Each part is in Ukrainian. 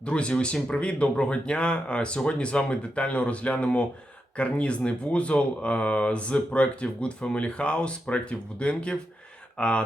Друзі, усім привіт, доброго дня. Сьогодні з вами детально розглянемо карнізний вузол з проєктів Good Family House, проєктів будинків.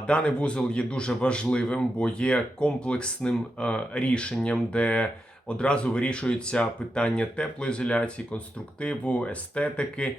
Даний вузол є дуже важливим, бо є комплексним рішенням, де одразу вирішуються питання теплоізоляції, конструктиву, естетики,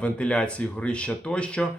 вентиляції горища тощо.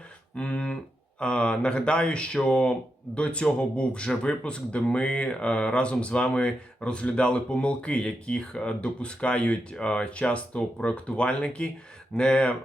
Нагадаю, що до цього був вже випуск, де ми е, разом з вами розглядали помилки, яких е, допускають е, часто проектувальники, не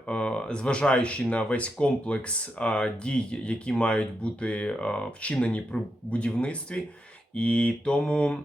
зважаючи на весь комплекс дій, які мають бути вчинені при будівництві, і тому.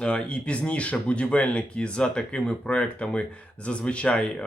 Е, І пізніше будівельники за такими проектами зазвичай е,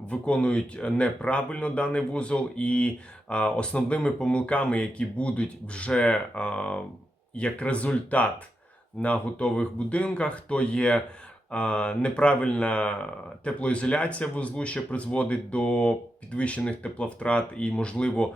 виконують неправильно даний вузол, і е, основними помилками, які будуть вже як результат на готових будинках, то є неправильна теплоізоляція вузлу, що призводить до підвищених тепловтрат і, можливо,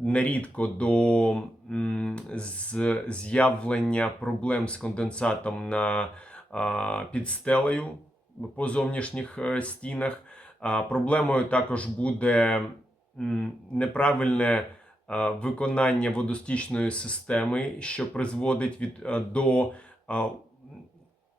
нерідко до з'явлення проблем з конденсатом на а, під стелею по зовнішніх е, стінах. Проблемою також буде неправильне виконання водостічної системи, що призводить від, е, до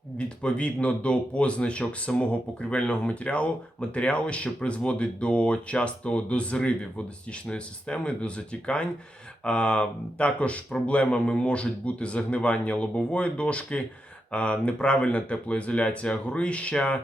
відповідно до позначок самого покрівельного матеріалу, матеріалу, що призводить до часто до зривів водостічної системи, до затікань. А, Також проблемами можуть бути загнивання лобової дошки, а, неправильна теплоізоляція горища,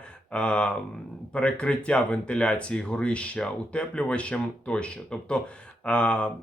перекриття вентиляції горища утеплювачем тощо. Тобто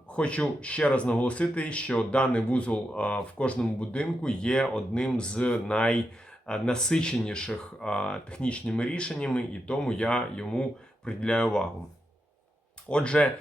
хочу ще раз наголосити, що даний вузол в кожному будинку є одним з най насиченіших технічними рішеннями, і тому я йому приділяю увагу. Отже,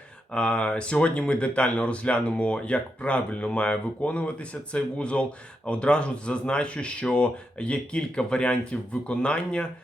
сьогодні ми детально розглянемо, як правильно має виконуватися цей вузол. Одразу зазначу, що є кілька варіантів виконання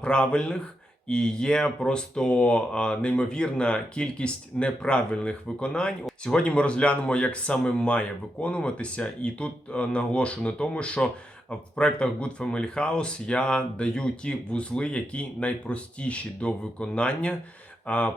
правильних. І є просто неймовірна кількість неправильних виконань. Сьогодні ми розглянемо, як саме має виконуватися, і тут е, наголошую на тому, що в проектах Good Family House я даю ті вузли, які найпростіші до виконання.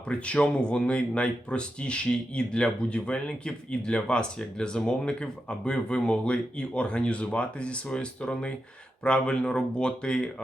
Причому вони найпростіші і для будівельників, і для вас, як для замовників, аби ви могли і організувати зі своєї сторони правильно роботи,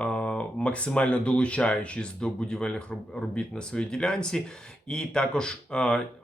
максимально долучаючись до будівельних робіт на своїй ділянці, і також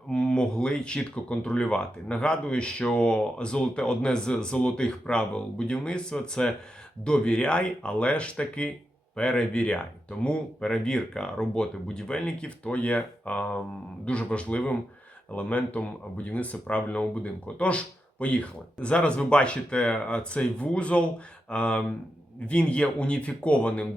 могли чітко контролювати. Нагадую, що золоте одне з золотих правил будівництва це довіряй, але ж таки перевіряй. Тому перевірка роботи будівельників то є ам, дуже важливим елементом будівництва правильного будинку. Тож, поїхали. Зараз ви бачите цей вузол. Ам, Він є уніфікованим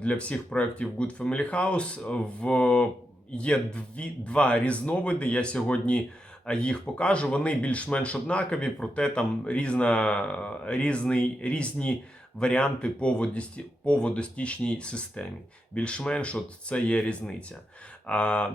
для всіх проєктів Good Family House. В є дві, два різновиди. Я сьогодні їх покажу. Вони більш-менш однакові, проте там різна, різний, різні варіанти по, водості, по водостічній системі. Більш-менш от це є різниця. А,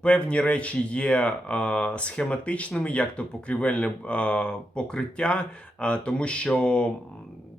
певні речі є а, схематичними, як то покрівельне а, покриття, а, тому що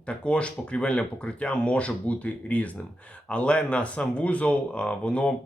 також покрівельне покриття може бути різним. Але на сам вузол воно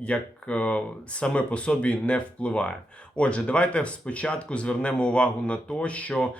як е, саме по собі не впливає. Отже, давайте спочатку звернемо увагу на те, що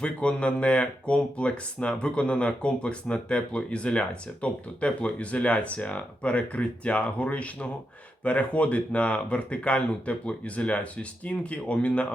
виконане комплексна, виконана комплексна теплоізоляція. Тобто теплоізоляція перекриття горичного переходить на вертикальну теплоізоляцію стінки,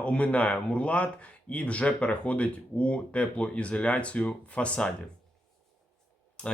оминає мурлат і вже переходить у теплоізоляцію фасадів.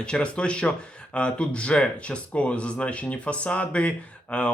Через те, що тут вже частково зазначені фасади,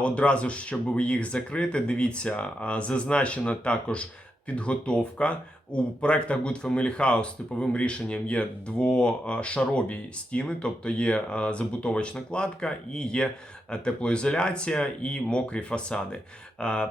одразу ж, щоб їх закрити, дивіться, зазначена також підготовка. У проектах Good Family House типовим рішенням є двошарові стіни, тобто є а, забутовочна кладка і є теплоізоляція і мокрі фасади.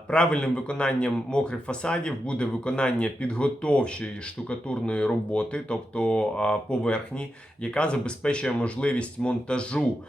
Правильним виконанням мокрих фасадів буде виконання підготовчої штукатурної роботи, тобто поверхні, яка забезпечує можливість монтажу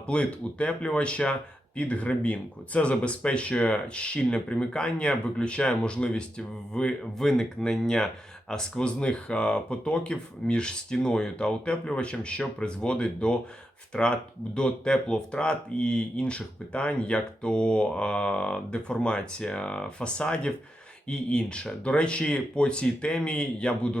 плит утеплювача під гребінку. Це забезпечує щільне примикання, виключає можливість ви- виникнення сквозних потоків між стіною та утеплювачем, що призводить до втрат до тепловтрат і інших питань, як то деформація фасадів. І інше. До речі, по цій темі я буду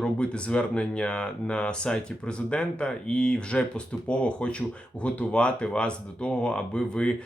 робити звернення на сайті президента і вже поступово хочу готувати вас до того, аби ви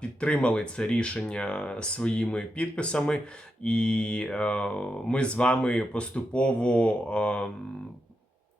підтримали це рішення своїми підписами, і е, ми з вами поступово. ем,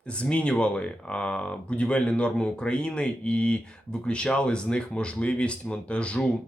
Змінювали будівельні норми України і виключали з них можливість монтажу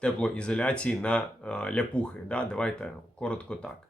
теплоізоляції на а, ляпухи. Да? Давайте коротко так.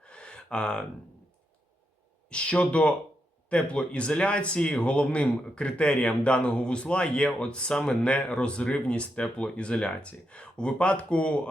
Щодо теплоізоляції, головним критерієм даного вузла є от саме нерозривність теплоізоляції. У випадку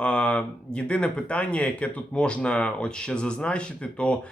єдине питання, яке тут можна от ще зазначити, то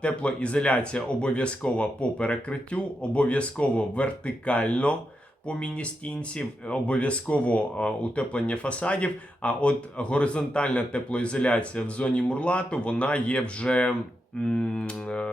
теплоізоляція обов'язково по перекриттю, обов'язково вертикально. По міністінці обов'язково утеплення фасадів. А от горизонтальна теплоізоляція в зоні мурлату вона є вже,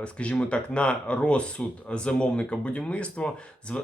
скажімо так, на розсуд замовника будівництва,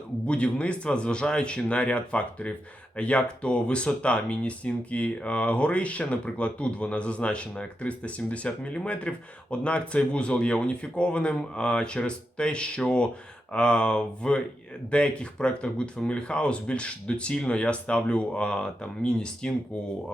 будівництва, зважаючи на ряд факторів. Як то висота міні-стінки горища, наприклад, тут вона зазначена як 370 мм, однак цей вузол є уніфікованим через те, що в деяких проектах Good Family House більш доцільно я ставлю там міні-стінку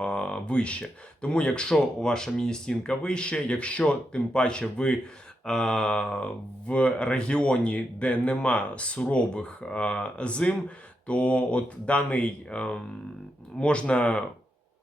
вище. Тому, якщо ваша міні-стінка вище, якщо тим паче ви в регіоні, де нема сурових зим, то от даний ем, можна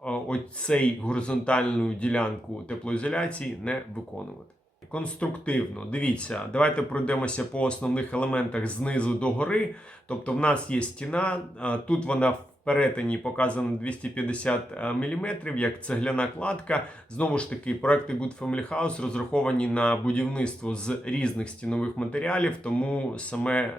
оцей горизонтальну ділянку теплоізоляції не виконувати. Конструктивно, дивіться, давайте пройдемося по основних елементах знизу до гори. Тобто, в нас є стіна, тут вона в перетині показана 250 мм, як цегляна кладка. Знову ж таки, проекти Good Family House розраховані на будівництво з різних стінових матеріалів, тому саме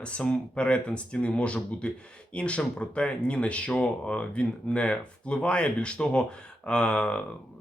сам перетин стіни може бути іншим, проте ні на що він не впливає. Більш того,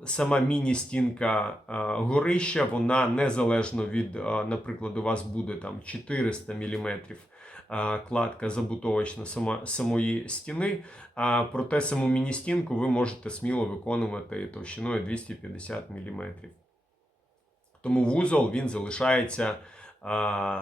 сама міні-стінка горища, вона незалежно від, наприклад, у вас буде там 400 мм кладка забутовочна сама, самої стіни. А проте саму міні-стінку ви можете сміло виконувати товщиною 250 мм. Тому вузол він залишається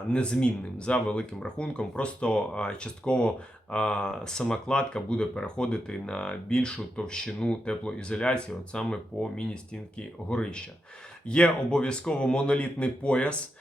незмінним за великим рахунком. Просто частково сама кладка буде переходити на більшу товщину теплоізоляції, от саме по міні-стінки горища. Є обов'язково монолітний пояс.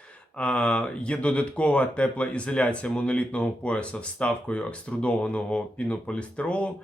Є додаткова тепла ізоляція монолітного пояса вставкою екструдованого пінополістиролу.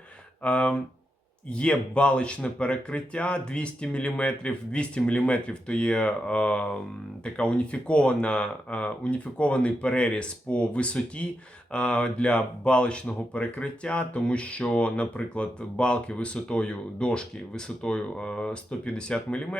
Є баличне перекриття 200 мм. 200 мм то є е, така уніфікована, е, уніфікований переріз по висоті е, для баличного перекриття, тому що, наприклад, балки висотою дошки висотою е, 150 мм,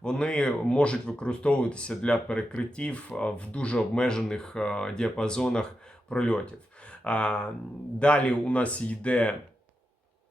вони можуть використовуватися для перекриттів е, в дуже обмежених е, діапазонах прольотів. А, Далі у нас йде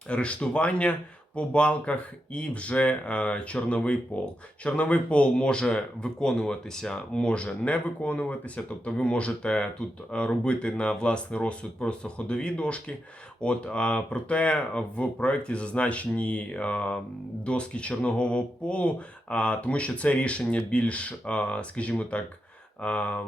рештування по балках і вже е, чорновий пол. Чорновий пол може виконуватися, може не виконуватися. Тобто ви можете тут е, робити на власний розсуд просто ходові дошки. От, а, проте в проєкті зазначені а, доски чорнового полу, а, тому що це рішення більш, а, скажімо так, а,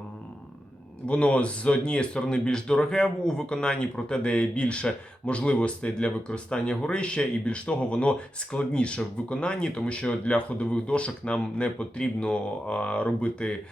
воно з однієї сторони більш дороге у виконанні, проте дає більше можливостей для використання горища, і більш того, воно складніше в виконанні, тому що для ходових дошок нам не потрібно а, робити.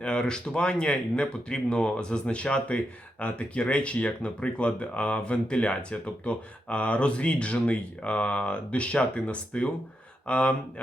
Рештування і не потрібно зазначати такі речі, як, наприклад, вентиляція, тобто а, розріджений а, дощатий настил.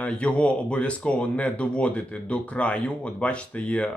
Його обов'язково не доводити до краю. От бачите, є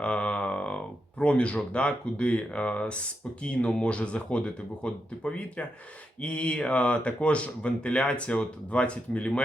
проміжок, да, куди а, спокійно може заходити, виходити повітря. І а, також вентиляція от 20 мм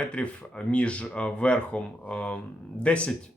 між верхом а, 10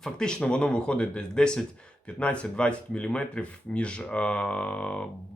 Фактично воно виходить десь 10, 15, 20 мм між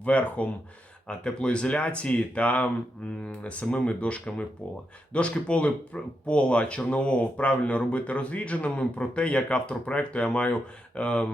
верхом теплоізоляції та самими дошками пола. Дошки поли, пола чорнового правильно робити розрідженими, проте як автор проекту я маю е,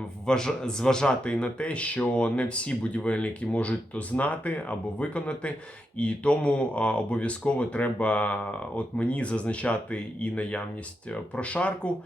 зважати на те, що не всі будівельники можуть то знати або виконати, і тому обов'язково треба от мені зазначати і наявність е, прошарку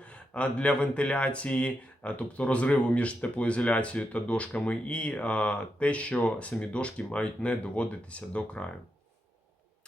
для вентиляції, тобто розриву між теплоізоляцією та дошками, і те, що самі дошки мають не доводитися до краю.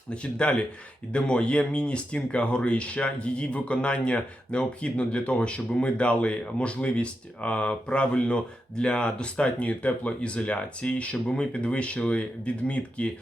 Значить, далі йдемо. Є міні-стінка горища. Її виконання необхідно для того, щоб ми дали можливість а, правильно для достатньої теплоізоляції, щоб ми підвищили відмітки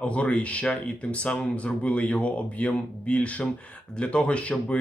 горища і тим самим зробили його об'єм більшим, для того, щоб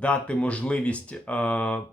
дати можливість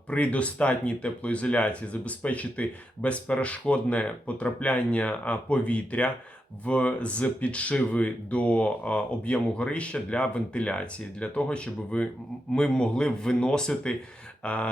при достатній теплоізоляції забезпечити безперешкодне потрапляння повітря в з підшиви до об'єму горища для вентиляції, для того, щоб ви ми могли виносити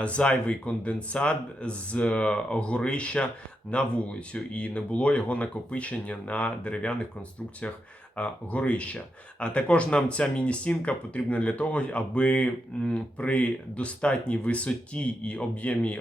зайвий конденсат з е, горища на вулицю і не було його накопичення на дерев'яних конструкціях горища. А також нам ця міні-стінка потрібна для того, аби при достатній висоті і об'ємі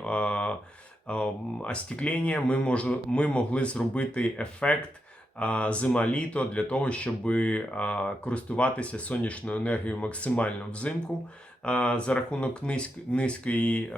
м, остеклення ми, можли, ми могли зробити ефект зима-літо для того, щоб користуватися сонячною енергією максимально взимку за рахунок низьк, низької,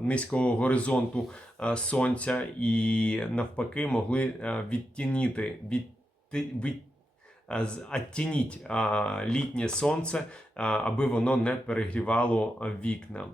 низького горизонту сонця, і навпаки могли а, відтініти від, від, а, відтініть літнє сонце, аби воно не перегрівало вікна.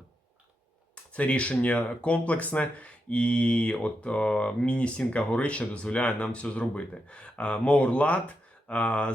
Це рішення комплексне, і от е, міні-стінка горища дозволяє нам все зробити. Е, Моурлат е, е,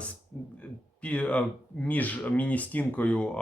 між міні-стінкою е,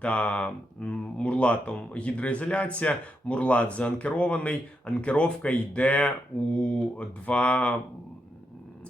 та мурлатом гідроізоляція. Мурлат заанкерований. Анкеровка йде у два,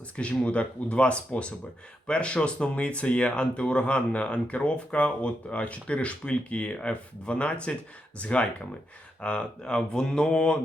скажімо так, у два способи. Перший основний це є антиураганна анкеровка. От а, чотири шпильки F12 з гайками. Воно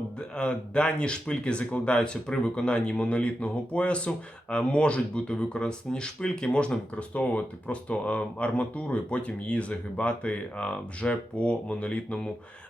дані шпильки закладаються при виконанні монолітного поясу. Можуть бути використані шпильки, можна використовувати просто арматуру і потім її загибати вже по монолітному а,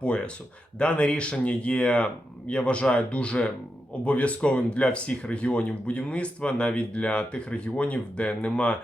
поясу. Дане рішення є, я вважаю, дуже обов'язковим для всіх регіонів будівництва, навіть для тих регіонів, де нема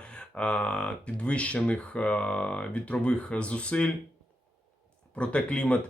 підвищених вітрових зусиль. Проте клімат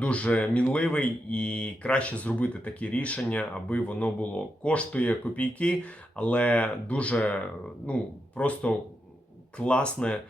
дуже мінливий і краще зробити такі рішення, аби воно було коштує копійки, але дуже ну просто класне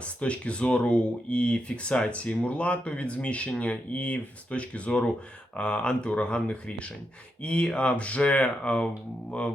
з точки зору і фіксації мурлату від зміщення, і з точки зору антиураганних рішень. І вже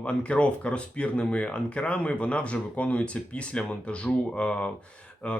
анкеровка розпірними анкерами вона вже виконується після монтажу.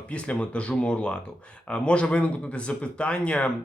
Після монтажу Мурлату. Може виникнути запитання,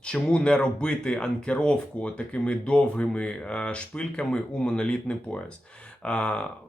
чому не робити анкеровку такими довгими шпильками у монолітний пояс.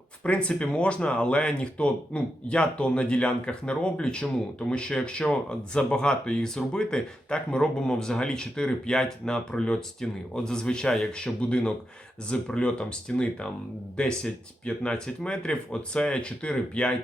В принципі, можна, але ніхто, ну я то на ділянках не роблю. Чому? Тому що якщо забагато їх зробити, так ми робимо взагалі 4-5 на прольот стіни. От зазвичай, якщо будинок з прольотом стіни там 10-15 метрів, оце 4-5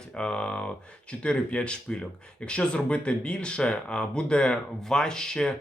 4-5 шпильок. Якщо зробити більше, буде важче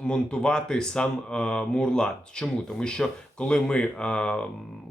монтувати сам е, мурлат. Чому? Тому що коли ми, е,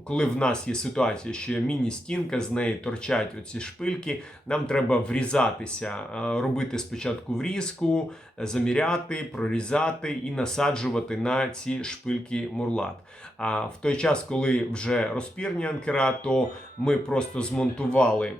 коли в нас є ситуація, що міні-стінка, з неї торчать оці шпильки, нам треба врізатися, е, робити спочатку врізку, е, заміряти, прорізати і насаджувати на ці шпильки мурлат. А в той час, коли вже розпірні анкера, то ми просто змонтували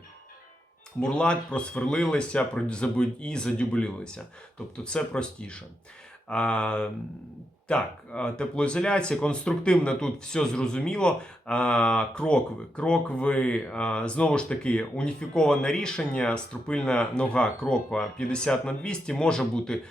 мурлат, просверлилися і задюбелілися. Тобто це простіше. Так, теплоізоляція, конструктивно тут все зрозуміло. Крокви. Крокви, знову ж таки, уніфіковане рішення, струпильна нога кроква 50 на 200 може бути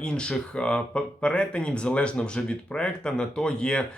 інших перетинів, залежно вже від проекту, на то є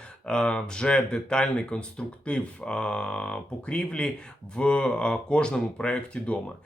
вже детальний конструктив покрівлі в кожному проєкті дома.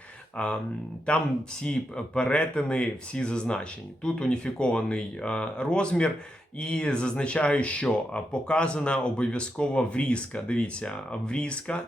Там всі перетини, всі зазначені. Тут уніфікований розмір. І зазначаю, що показана обов'язково врізка. Дивіться, врізка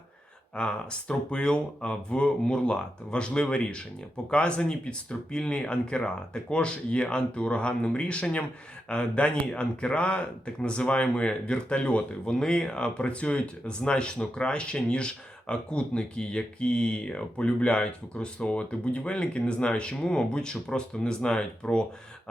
стропил в мурлат. Важливе рішення. Показані підстропільні анкера. Також є антиураганним рішенням. Е, Дані анкера, так називаємо вертольоти, вони працюють значно краще, ніж кутники, які полюбляють використовувати будівельники. Не знаю чому, мабуть, що просто не знають про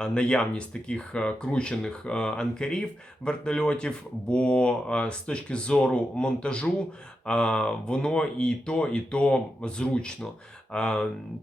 наявність таких кручених анкерів вертольотів, бо з точки зору монтажу воно і то, і то зручно.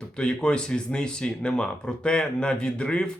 Тобто якоїсь різниці нема. Проте на відрив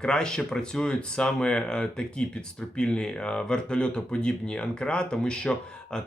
краще працюють саме е, такі підстропільні е, вертольотоподібні анкера, тому що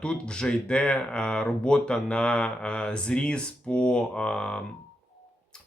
тут вже йде робота на зріз по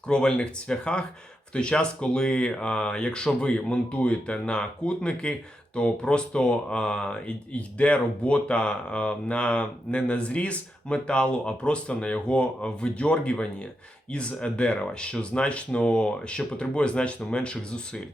кровельних цвяхах. В той час, коли а, якщо ви монтуєте на кутники, то просто а, йде робота а, на не на зріз металу, а просто на його видьоргування із дерева, що значно що потребує значно менших зусиль.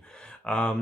А,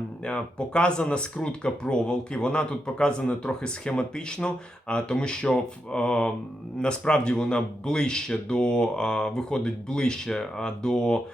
Показана скрутка проволоки. Вона тут показана трохи схематично, а, тому що а, насправді вона ближче до а, виходить ближче а, до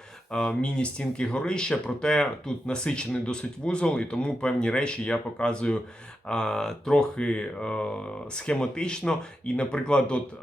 міні-стінки горища, проте тут насичений досить вузол, і тому певні речі я показую а, трохи а, схематично. І, наприклад, от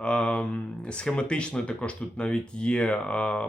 схематично також тут навіть є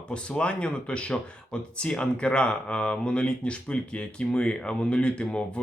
посилання на те, що от ці анкера, монолітні шпильки, які ми монолітимо в.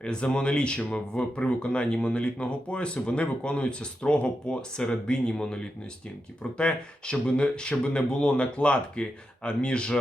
За моноліччями в при виконанні монолітного поясу вони виконуються строго по середині монолітної стінки. Проте, щоб не щоб не було накладки між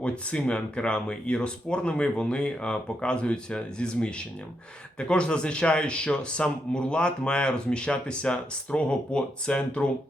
оцими анкерами і розпорними, вони показуються зі зміщенням. Також зазначаю, що сам мурлат має розміщатися строго по центру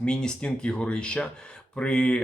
міні-стінки горища. При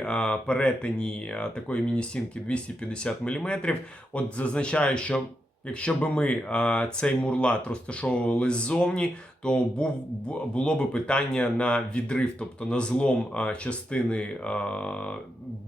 перетині такої міні-стінки 250 мм. От зазначаю, що якщо б ми а, цей мурлат розташовували ззовні, то був, бу- було би питання на відрив, тобто на злом а, частини а,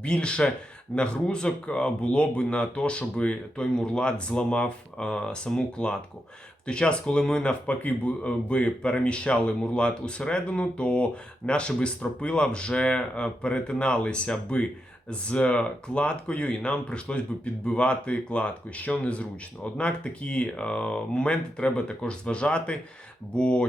більше нагрузок було би на те, щоб той мурлат зламав а, саму кладку. В той час, коли ми навпаки бу- би переміщали мурлат усередину, то наші би стропила вже е, перетиналися би з кладкою, і нам прийшлось би підбивати кладку, що незручно. Однак такі е, моменти треба також зважати, бо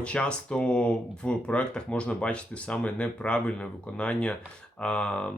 часто в проектах можна бачити саме неправильне виконання, а,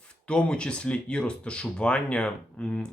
в тому числі і розташування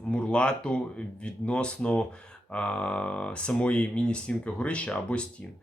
мурлату відносно а, самої міні-стінки горища або стін.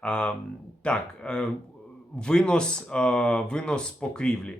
А, так, е, винос, е, винос покрівлі.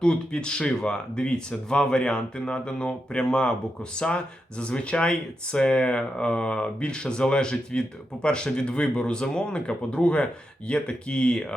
Тут підшива, дивіться, два варіанти надано: пряма або коса. Зазвичай це е, більше залежить від, по-перше, від вибору замовника. По-друге, є такі е,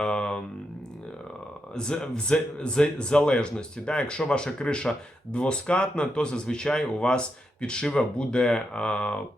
е, залежності. Якщо ваша криша двоскатна, то зазвичай у вас підшива буде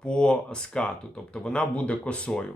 по скату, тобто вона буде косою.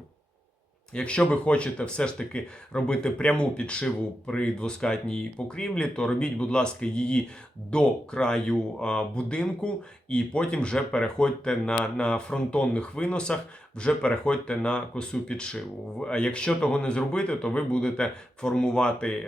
Якщо ви хочете все ж таки робити пряму підшиву при двоскатній покрівлі, то робіть, будь ласка, її до краю будинку, і потім вже переходьте на, на фронтонних виносах, вже переходьте на косу підшиву. А якщо того не зробити, то ви будете формувати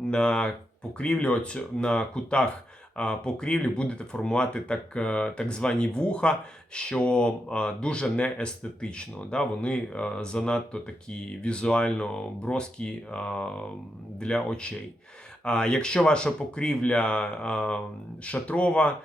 на покрівлі, на кутах покрівлі будете формувати так, е, так звані вуха, що дуже неестетично. Да? Вони занадто такі візуально броскі для очей. Якщо ваша покрівля шатрова,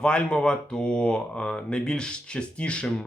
вальмова, то найбільш частішим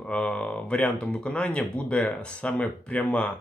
варіантом виконання буде саме пряма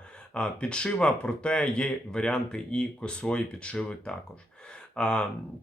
підшива, проте є варіанти і косої підшиви також.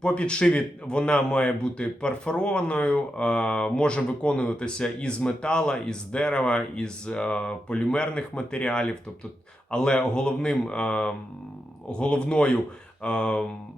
По підшиві вона має бути перфорованою, може виконуватися із метала, із дерева, із полімерних матеріалів. Тобто, але головним, головною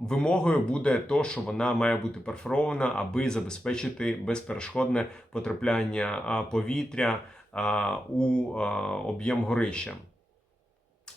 вимогою буде то, що вона має бути перфорована, аби забезпечити безперешкодне потрапляння повітря у об'єм горища.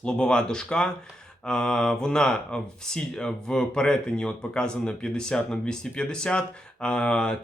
Лобова дошка. Вона всі в перетині от показана 50 на 250.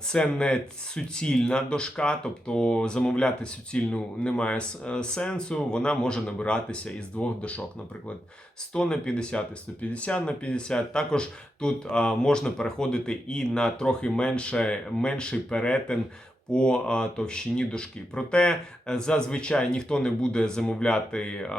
Це не суцільна дошка, тобто замовляти суцільну немає е, сенсу. Вона може набиратися із двох дошок, наприклад, 100 на 50 і 150 на 50. Також тут можна переходити і на трохи менше, менший перетин по товщині дошки. Проте е, зазвичай ніхто не буде замовляти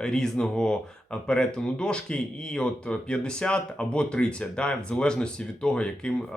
різного перетину дошки, і от 50 або 30, да, в залежності від того, яким,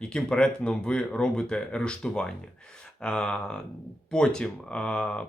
яким перетином ви робите рештування. Потім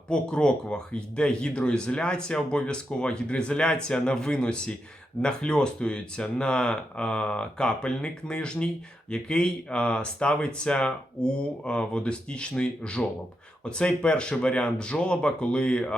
по кроквах йде гідроізоляція обов'язкова. Гідроізоляція на виносі нахльостується на капельник нижній, який ставиться у водостічний жолоб. Оцей перший варіант жолоба, коли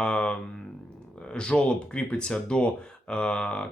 жолоб кріпиться до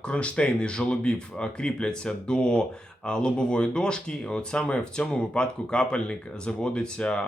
кронштейни жолобів кріпляться до лобової дошки. От саме в цьому випадку капельник заводиться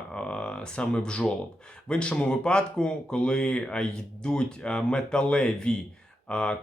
саме в жолоб. В іншому випадку, коли йдуть металеві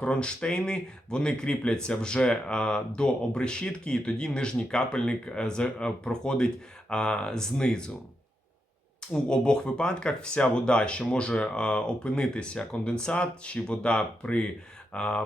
кронштейни, вони кріпляться вже до обрешітки, і тоді нижній капельник а, проходить знизу. У обох випадках вся вода, що може опинитися конденсат, чи вода при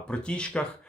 протічках,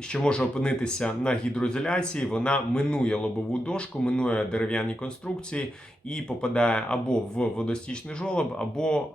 що може опинитися на гідроізоляції, вона минує лобову дошку, минує дерев'яні конструкції і попадає або в водостічний жолоб, або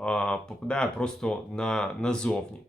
попадає просто на, назовні.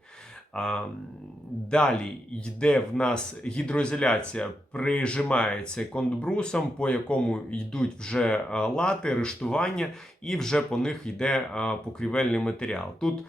Далі йде в нас гідроізоляція, прижимається кондбрусом, по якому йдуть вже лати, рештування, і вже по них йде покрівельний матеріал. Тут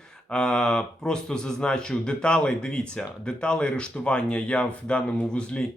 просто зазначу деталей. Дивіться, деталей рештування я в даному вузлі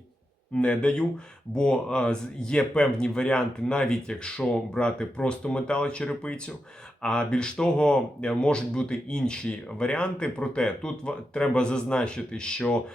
не даю, бо є певні варіанти, навіть якщо брати просто металочерепицю. А більш того, е, можуть бути інші варіанти. Проте тут треба зазначити, що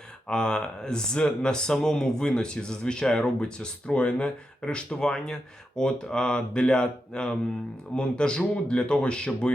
з на самому виносі зазвичай робиться строєне рештування. От для ем, монтажу, для того, щоб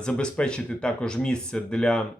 забезпечити також місце для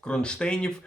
кронштейнів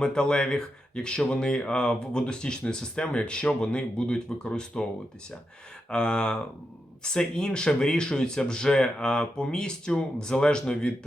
металевих, якщо вони в- водостічної системи, якщо вони будуть використовуватися. Все інше вирішується вже по місцю, залежно від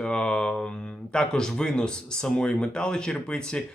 також винос самої металочерепиці.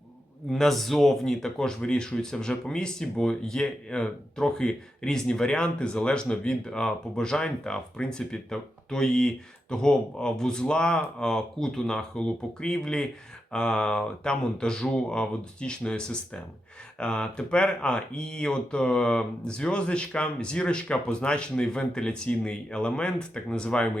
Назовні також вирішується вже по місці, бо є е, трохи різні варіанти залежно від а, побажань та, в принципі, та, тої, того вузла, а, куту нахилу покрівлі а, та монтажу а, водостічної системи. А, Тепер, а, і от е, зв'язочка, зірочка, позначений вентиляційний елемент, так називаємо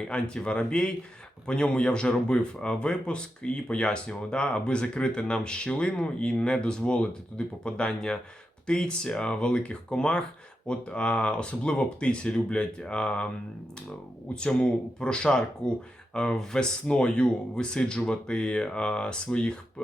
антиварабій. По ньому я вже робив випуск і пояснював, да, аби закрити нам щілину і не дозволити туди попадання птиць, великих комах. От а, особливо птиці люблять а, у цьому прошарку а, весною висиджувати а, своїх а,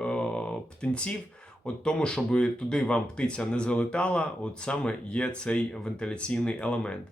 птенців. От тому, щоб туди вам птиця не залетала, от саме є цей вентиляційний елемент.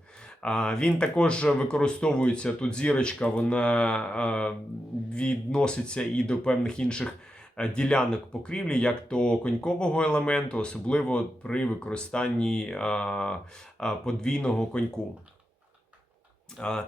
Він також використовується тут зірочка, вона відноситься і до певних інших е, ділянок покрівлі, як то конькового елементу, особливо при використанні подвійного коньку.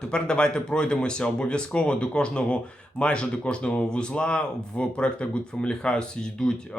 Тепер давайте пройдемося обов'язково до кожного, майже до кожного вузла. В проектах Good Family House йдуть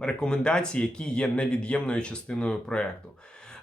рекомендації, які є невід'ємною частиною проекту.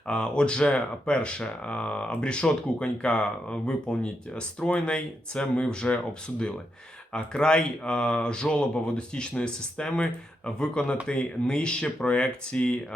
Отже, перше, обрішотку конька виповніть стройний, це ми вже обсудили. А край жолоба водостічної системи виконати нижче проекції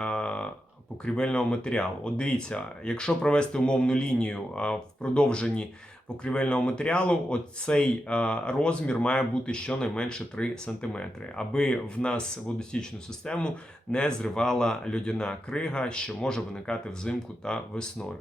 покрівельного матеріалу. От дивіться, якщо провести умовну лінію в продовженні покрівельного матеріалу, оцей а, розмір має бути щонайменше 3 см, аби в нас водостічну систему не зривала льодяна крига, що може виникати взимку та весною.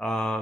Е,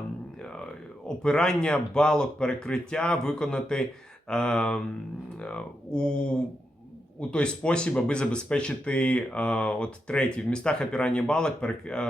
Опирання балок перекриття виконати а, у у той спосіб, аби забезпечити е, от третій в містах опирання балок е,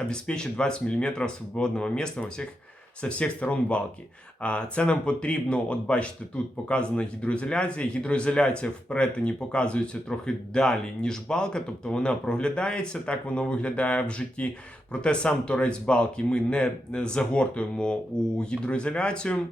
обеспечить 20 мм свободного місця во всіх со всіх сторон балки. А це нам потрібно, от бачите, тут показана гідроізоляція. Гідроізоляція в перетині показується трохи далі, ніж балка, тобто вона проглядається, так воно виглядає в житті. Проте сам торець балки ми не загортуємо у гідроізоляцію.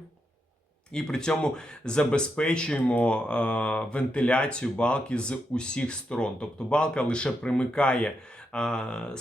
І при цьому забезпечуємо е, вентиляцію балки з усіх сторон. Тобто балка лише примикає е,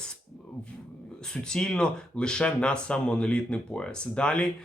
суцільно лише на сам монолітний пояс. Далі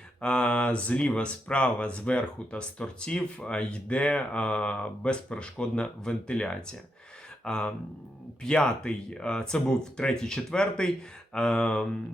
зліва, справа, зверху та з торців йде безперешкодна вентиляція. П'ятий, це був третій, четвертий.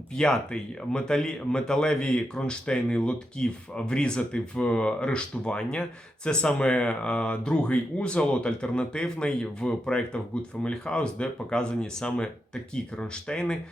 П'ятий металі, металеві кронштейни лотків врізати в рештування. Це саме другий узол, от альтернативний в проєктах Good Family House, де показані саме такі кронштейни.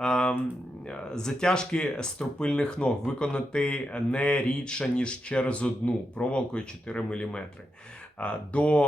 Е, Затяжки стропильних ног виконати не рідше, ніж через одну проволокою 4 мм до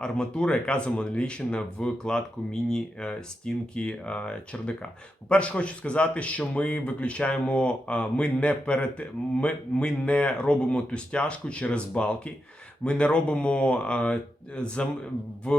арматури, яка замонолічена в кладку міні-стінки чердака. По-перше, хочу сказати, що ми виключаємо, ми не перед, ми, ми не робимо ту стяжку через балки. Ми не робимо в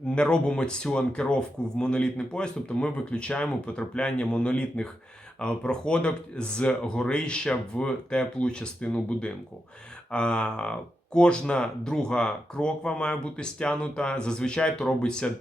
не робимо цю анкеровку в монолітний пояс, тобто ми виключаємо потрапляння монолітних проходок з горища в теплу частину будинку. Кожна друга кроква має бути стягнута. Зазвичай то робиться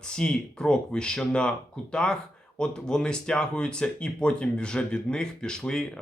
ці крокви, що на кутах, от вони стягуються, і потім вже від них пішли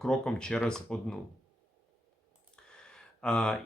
кроком через одну.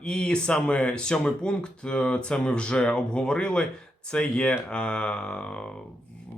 І саме сьомий пункт, е, це ми вже обговорили. Це є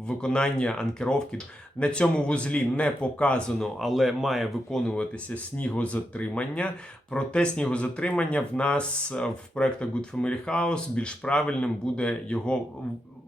виконання анкеровки. На цьому вузлі не показано, але має виконуватися снігозатримання. Проте снігозатримання в нас е, в проєктах Good Family House більш правильним буде його.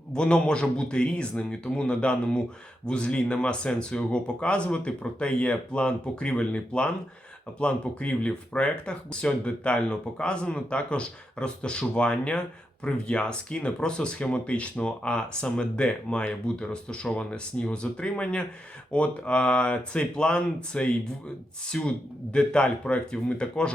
Воно може бути різним, і тому на даному вузлі нема сенсу його показувати. Проте є план, покрівельний план, план покрівлі в проєктах. Все детально показано. Також розташування прив'язки, не просто схематично, а саме де має бути розташоване снігозатримання. От а, цей план, цей цю деталь проєктів ми також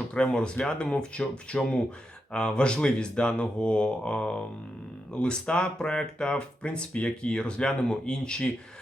окремо розглянемо, в чо- в чому а, важливість даного ам, листа проекта, в принципі, як і розглянемо інші а,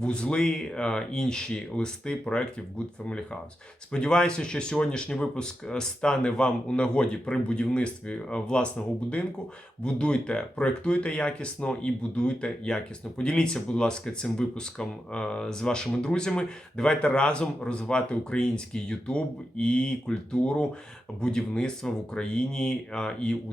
вузли, інші листи проєктів Good Family House. Сподіваюся, що сьогоднішній випуск е, стане вам у нагоді при будівництві е, власного будинку. Будуйте, проєктуйте якісно і будуйте якісно. Поділіться, будь ласка, цим випуском е, з вашими друзями. Давайте разом розвивати український YouTube і культуру будівництва в Україні е, і у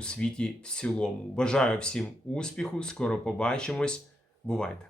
світі в цілому. Бажаю всім успіху! Скоро побачимось. Бувайте!